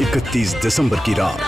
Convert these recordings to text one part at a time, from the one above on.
इकतीस दिसंबर की रात।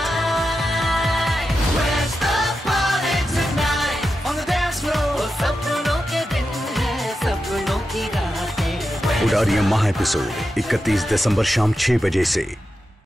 उडारिया माह एपिसोड 31 दिसंबर शाम 6 बजे से।